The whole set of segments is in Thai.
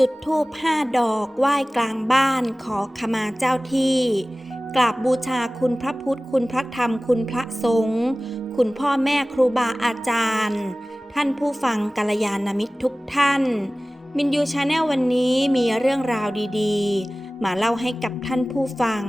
จุดธูปห้าดอกไหว้กลางบ้านขอขมาเจ้าที่กราบบูชาคุณพระพุทธ คุณพระธรรม คุณพระสงฆ์คุณพ่อแม่ครูบาอาจารย์ ท่านผู้ฟังกัลยาณมิตรทุกท่าน มินยูชาแนลวันนี้มีเรื่องราวดีๆ มาเล่าให้กับท่านผู้ฟัง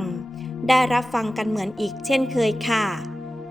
ได้รับฟังกันเหมือนอีกเช่นเคยค่ะ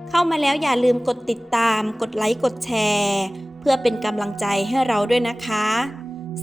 เข้ามาแล้วอย่าลืมกดติดตาม กดไลค์ กดแชร์ เพื่อเป็นกำลังใจให้เราด้วยนะคะ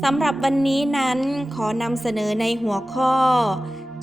สำหรับวันนี้นั้นขอนำเสนอในหัวข้อ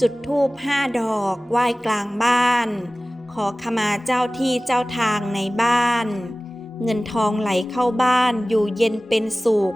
จุดธูปห้าดอกไหว้กลางบ้าน ขอขมาเจ้าที่เจ้าทางในบ้าน เงินทองไหลเข้าบ้านอยู่เย็นเป็นสุข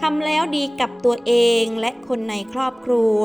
ทำแล้วดีกับตัวเองและคนในครอบครัว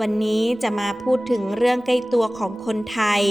วันนี้จะมาพูดถึงเรื่องใกล้ตัวของคนไทย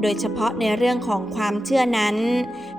โดยเฉพาะในเรื่องของความเชื่อนั้น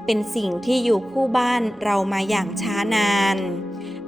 เป็นสิ่งที่อยู่คู่บ้านเรามาอย่างช้านาน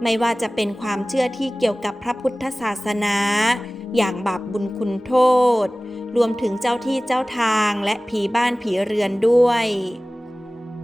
ไม่ว่าจะเป็นความเชื่อที่เกี่ยวกับพระพุทธศาสนา อย่างบาปบุญคุณโทษ รวมถึงเจ้าที่เจ้าทางและผีบ้านผีเรือนด้วย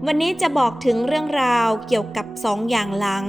วันนี้จะบอกถึงเรื่องราวเกี่ยวกับสองอย่างหลัง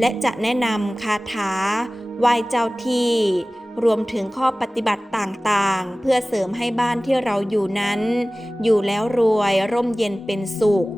และจะแนะนำคาถาไหว้เจ้าที่ รวมถึงข้อปฏิบัติต่างๆ เพื่อเสริมให้บ้านที่เราอยู่นั้น อยู่แล้วรวยร่มเย็นเป็นสุข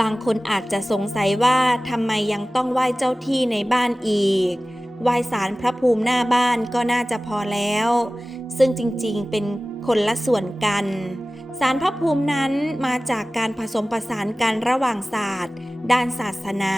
บางคนอาจจะสงสัยว่าทำไมยังต้องไหว้เจ้าที่ในบ้านอีก ไหว้สารพระภูมิหน้าบ้านก็น่าจะพอแล้ว ซึ่งจริงๆเป็นคนละส่วนกัน สารพระภูมินั้นมาจากการผสมผสานกันระหว่างศาสตร์ ด้านศาสนา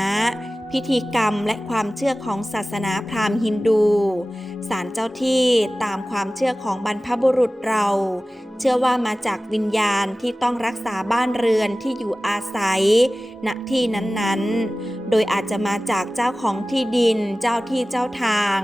พิธีกรรมและความเชื่อของศาสนาพราหมณ์ฮินดูศาลเจ้าที่ตามความเชื่อของบรรพบุรุษเรา เชื่อว่ามาจากวิญญาณที่ต้องรักษาบ้านเรือนที่อยู่อาศัย ณที่นั้นๆ โดยอาจจะมาจากเจ้าของที่ดินเจ้าที่เจ้าทาง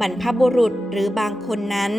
บรรพบุรุษหรือบางคนนั้น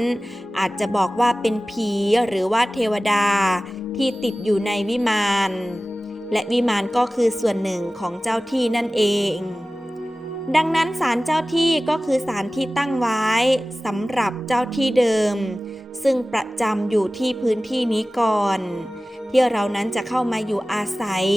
อาจจะบอกว่าเป็นผีหรือว่าเทวดาที่ติดอยู่ในวิมาน และวิมานก็คือส่วนหนึ่งของเจ้าที่นั่นเอง ดังนั้นศาลเจ้าที่ก็คือศาลที่ตั้งไว้สำหรับเจ้าที่เดิม ซึ่งประจำอยู่ที่พื้นที่นี้ก่อนที่เรานั้นจะเข้ามาอยู่อาศัย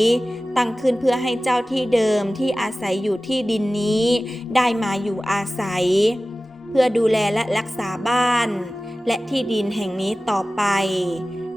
ตั้งขึ้นเพื่อให้เจ้าที่เดิมที่อาศัยอยู่ที่ดินนี้ ได้มาอยู่อาศัย เพื่อดูแลและรักษาบ้าน และที่ดินแห่งนี้ต่อไป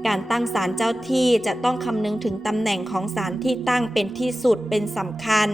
การตั้งศาลเจ้าที่จะต้องคำนึงถึงตำแหน่งของศาลที่ตั้งเป็นที่สุดเป็นสำคัญ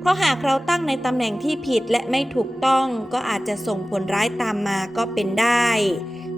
เพราะหากเราตั้งในตำแหน่งที่ผิดและไม่ถูกต้องก็อาจจะส่งผลร้ายตามมาก็เป็นได้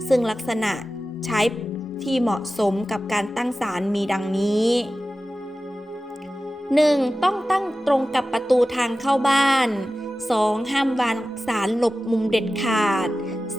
ซึ่งลักษณะใช้ที่เหมาะสมกับการตั้งศาลมีดังนี้ 1. ต้องตั้งตรงกับประตูทางเข้าบ้าน 2. ห้ามวางสารหลบมุมเด็ดขาด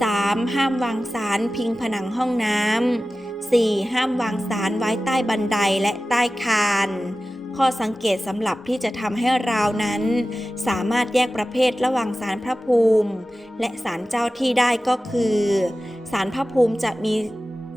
3. ห้ามวางสารพิงผนังห้องน้ำ 4. ห้ามวางสารไว้ใต้บันไดและใต้คาน ข้อสังเกตสำหรับที่จะทำให้เรานั้น สามารถแยกประเภทระหว่างสารพระภูมิ และสารเจ้าที่ได้ก็คือ สารพระภูมิจะมี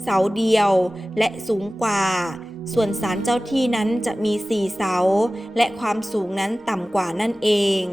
เสาเดียวและสูงกว่า ส่วนสารเจ้าที่นั้นจะมีสี่เสา และความสูงนั้นต่ำกว่านั่นเอง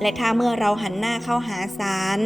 และถ้าเมื่อเราหันหน้าเข้าหาศาล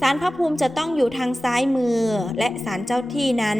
ศาลพระภูมิจะต้องอยู่ทางซ้ายมือ และศาลเจ้าที่นั้น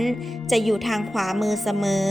จะอยู่ทางขวามือเสมอ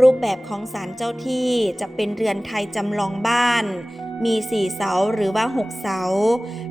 รูปแบบของศาลเจ้าที่จะเป็นเรือนไทยจำลองบ้าน มีสี่เสาหรือว่าหกเสา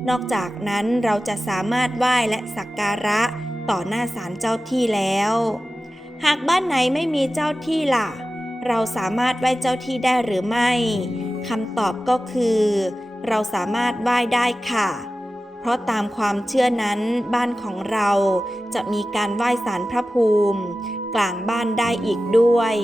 นอกจากนั้นเราจะสามารถไหว้และสักการะต่อหน้าศาลเจ้าที่แล้ว หากบ้านไหนไม่มีเจ้าที่ล่ะ เราสามารถไหว้เจ้าที่ได้หรือไม่คำตอบก็คือ เราสามารถไหว้ได้ค่ะ เพราะตามความเชื่อนั้นบ้านของเราจะมีการไหว้สารพระภูมิ กลางบ้านได้อีกด้วย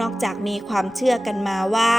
นอกจากมีความเชื่อกันมาว่า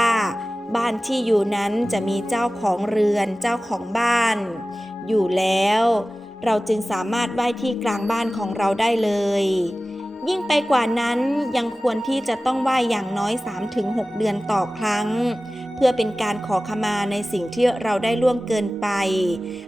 บ้านที่อยู่นั้นจะมีเจ้าของเรือนเจ้าของบ้าน อยู่แล้ว เราจึงสามารถไหว้ที่กลางบ้านของเราได้เลยยิ่งไปกว่านั้นยังควรที่จะต้องไหว้อย่างน้อย 3-6 เดือนต่อครั้ง พื่อเป็นการขอขมาในสิ่งที่เราได้ล่วงเกินไป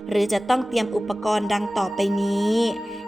หรือจะต้องเตรียมอุปกรณ์ดังต่อไปนี้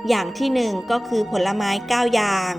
อย่างที่หนึ่งก็คือผลไม้9อย่าง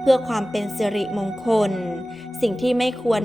เพื่อความเป็นสิริมงคล สิ่งที่ไม่ควร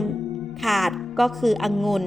ขาดก็คือองุ่น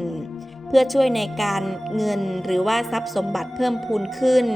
เพื่อช่วยในการเงินหรือว่าทรัพย์สมบัติเพิ่มพูนขึ้น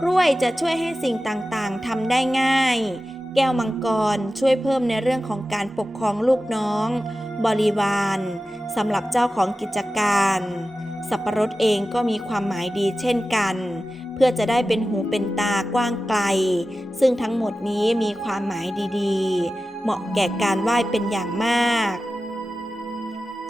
กล้วยจะช่วยให้สิ่งต่างๆทำได้ง่าย แก้วมังกรช่วยเพิ่มในเรื่องของการปกครองลูกน้อง บริวารสำหรับเจ้าของกิจการ สับปะรดเองก็มีความหมายดีเช่นกัน เพื่อจะได้เป็นหูเป็นตากว้างไกล ซึ่งทั้งหมดนี้มีความหมายดีๆ เหมาะแก่การไหว้เป็นอย่างมาก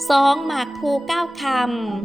2. หมากภูเก้าค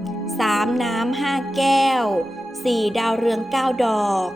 ำ 3. น้ำห้าแก้ว 4. ดาวเรืองเก้าดอก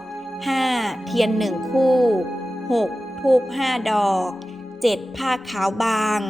5. เทียนหนึ่งคู่ 6. ทูบห้าดอก 7. ผ้าขาวบาง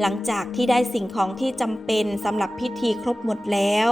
หลังจากที่ได้สิ่งของที่จำเป็นสำหรับพิธีครบหมดแล้ว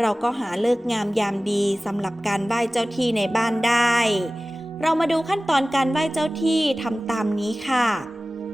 เราก็หาเลิกงามยามดีสำหรับการไหว้เจ้าที่ในบ้านได้ เรามาดูขั้นตอนการไหว้เจ้าที่ทำตามนี้ค่ะ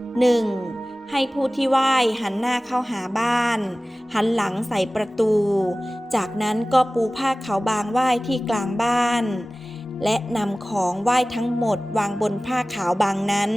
1. ให้ผู้ที่ไหว้หันหน้าเข้าหาบ้าน หันหลังใส่ประตู จากนั้นก็ปูผ้าขาวบางไหว้ที่กลางบ้าน และนำของไหว้ทั้งหมดวางบนผ้าขาวบางนั้น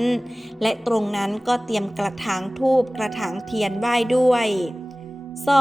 และตรงนั้นก็เตรียมกระถางทูบกระถางเทียนไหว้ด้วย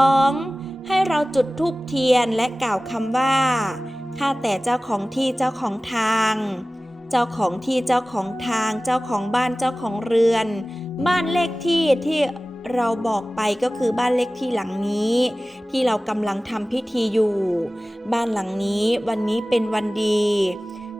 2. ให้เราจุดทูบเทียนและกล่าวคำว่าข้าแต่เจ้าของที่เจ้าของทาง เจ้าของที่เจ้าของทาง เจ้าของบ้านเจ้าของเรือน บ้านเลขที่ที่ เราบอกไปก็คือบ้านเล็กที่หลังนี้ ที่เรากำลังทำพิธีอยู่ บ้านหลังนี้วันนี้เป็นวันดี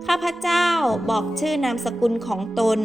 ข้าพเจ้าบอกชื่อนามสกุลของตน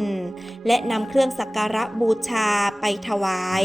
และนำเครื่องสักการะบูชาไปถวาย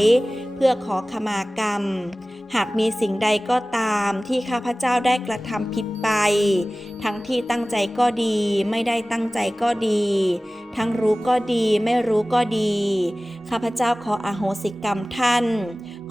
เพื่อขอขมากรรม หากมีสิ่งใดก็ตามที่ข้าพเจ้าได้กระทำผิดไป ทั้งที่ตั้งใจก็ดี ไม่ได้ตั้งใจก็ดี ทั้งรู้ก็ดีไม่รู้ก็ดี ข้าพเจ้าขออโหสิกรรมท่าน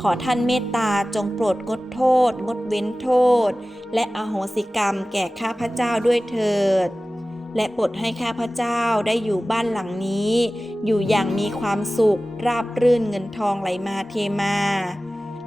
ขอท่านเมตตาจงโปรดงดโทษ งดเว้นโทษ และอโหสิกรรมแก่ข้าพเจ้าด้วยเถิดและโปรดให้ข้าพเจ้าได้อยู่บ้านหลังนี้ อยู่อย่างมีความสุข ราบรื่นเงินทองไหลมาเทมา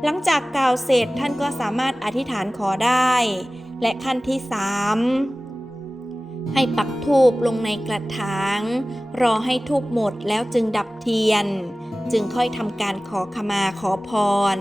หลังจากกล่าวเสร็จท่านก็สามารถอธิษฐานขอได้ และขั้นที่สามให้ปักทูบลงในกระถาง รอให้ทูบหมดแล้วจึงดับเทียน จึงค่อยทำการขอขมาขอพร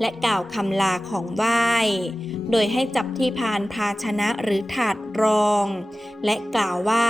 และกล่าวคำลาของไหว้ โดยให้จับที่พานภาชนะหรือถาดรอง และกล่าวว่า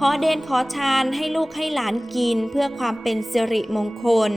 ขอเดนขอชานให้ลูกให้หลานกินเพื่อความเป็นสิริมงคล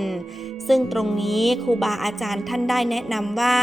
ซึ่งตรงนี้ครูบาอาจารย์ท่านได้แนะนำว่า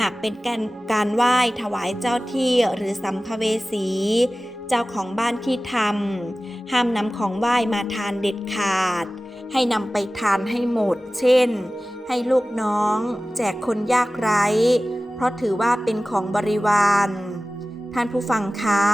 หากเป็นการการไหว้ถวายเจ้าที่หรือสัมภเวสี เจ้าของบ้านที่ทำห้ามนำของไหว้มาทานเด็ดขาด ให้นำไปทานให้หมด เช่น ให้ลูกน้อง แจกคนยากไร้ เพราะถือว่าเป็นของบริวาร ท่านผู้ฟังคะ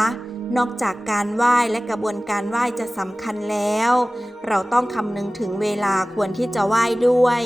นอกจากการไหว้และกระบวนการไหว้จะสำคัญแล้ว เราต้องคำนึงถึงเวลาควรที่จะไหว้ด้วย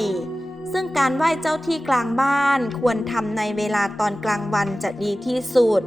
ซึ่งการไหว้เจ้าที่กลางบ้านควรทำในเวลาตอนกลางวันจะดีที่สุด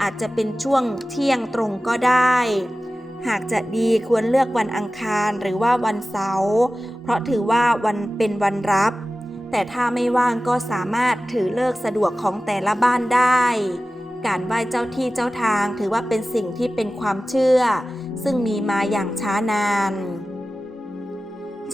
อาจจะเป็นช่วงเที่ยงตรงก็ได้ หากจะดีควรเลือกวันอังคารหรือว่าวันเสาร์เพราะถือว่าวันเป็นวันรับ แต่ถ้าไม่ว่างก็สามารถถือเลิกสะดวกของแต่ละบ้านได้ การไหว้เจ้าที่เจ้าทางถือว่าเป็นสิ่งที่เป็นความเชื่อ ซึ่งมีมาอย่างช้านาน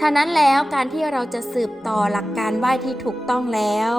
ฉะนั้นแล้วการที่เราจะสืบต่อหลักการไหว้ที่ถูกต้องแล้ว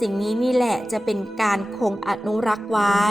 สิ่งนี้นี่แหละจะเป็นการคงอนุรักษ์ไว้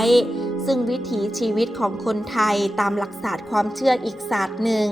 ซึ่งวิถีชีวิตของคนไทยตามหลักศาสตร์ความเชื่ออีกศาสตร์หนึ่ง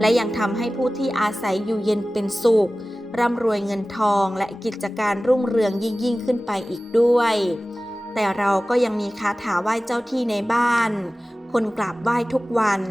และยังทำให้ผู้ที่อาศัยอยู่เย็นเป็นสุขร่ำรวยเงินทองและกิจการรุ่งเรืองยิ่งยิ่งขึ้นไปอีกด้วย แต่เราก็ยังมีคาถาไหว้เจ้าที่ในบ้าน คนกราบไหว้ทุกวัน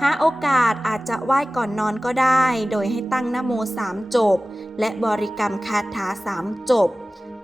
หาโอกาสอาจจะไหว้ก่อนนอนก็ได้ โดยให้ตั้งนโมสามจบ และบริกรรมคาถาสามจบ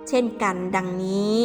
เช่นกันดังนี้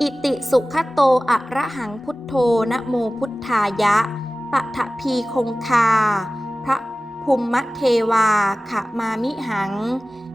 อิติสุขโตอะระหังพุทโธนะโมพุทธายะปะทะพีคงคา พระภูมิเทวาขะมามิหัง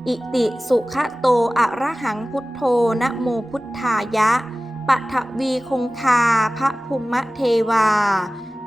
อิติสุขโตอะระหังพุทโธนะโมพุทธายะปะทวีคงคาพระภูมิเทวา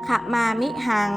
ขะมามิหัง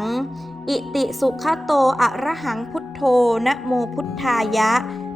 อิติสุขโตอะระหังพุทโธนะโมพุทธายะ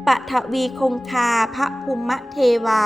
ปะทวีคงคาพระภูมิเทวา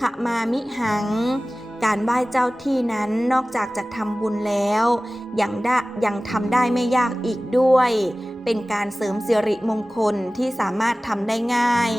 ขะมามิหัง การไหว้เจ้าที่นั้นนอกจากจะทำบุญแล้ว ยังได้ยังทำได้ไม่ยากอีกด้วย เป็นการเสริมสิริมงคลที่สามารถทำได้ง่าย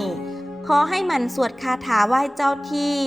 ขอให้มันสวดคาถาไหว้เจ้าที่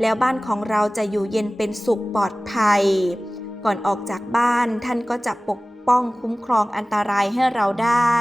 แล้วบ้านของเราจะอยู่เย็นเป็นสุขปลอดภัย ก่อนออกจากบ้านท่านก็จะปกป้องคุ้มครองอันตรายให้เราได้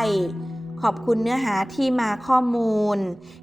ขอบคุณเนื้อหาที่มาข้อมูล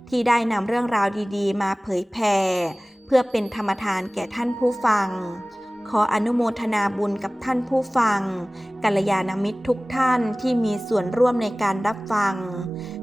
ที่ได้นำเรื่องราวดีๆ มาเผยแผ่เพื่อเป็นธรรมทานแก่ท่านผู้ฟัง ขออนุโมทนาบุญกับท่านผู้ฟัง กัลยาณมิตรทุกท่านที่มีส่วนร่วมในการรับฟัง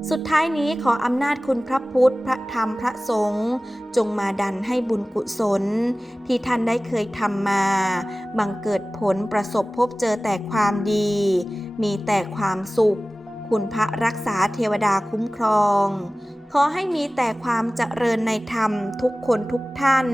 สุดท้ายนี้ขออำนาจคุณพระพุทธ พระธรรม พระสงฆ์ จงมาดันให้บุญกุศล ที่ท่านได้เคยทำมา บังเกิดผลประสบพบเจอแต่ความดี มีแต่ความสุข คุณพระรักษาเทวดาคุ้มครอง ขอให้มีแต่ความเจริญในธรรมทุกคนทุกท่าน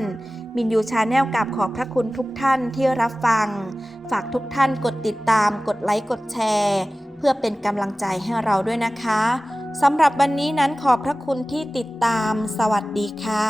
มินยูชาแนลกับขอบพระคุณทุกท่านที่รับฟัง ฝากทุกท่านกดติดตาม กดไลค์ กดแชร์ เพื่อเป็นกำลังใจให้เราด้วยนะคะสำหรับวันนี้นั้นขอบพระคุณที่ติดตาม สวัสดีค่ะ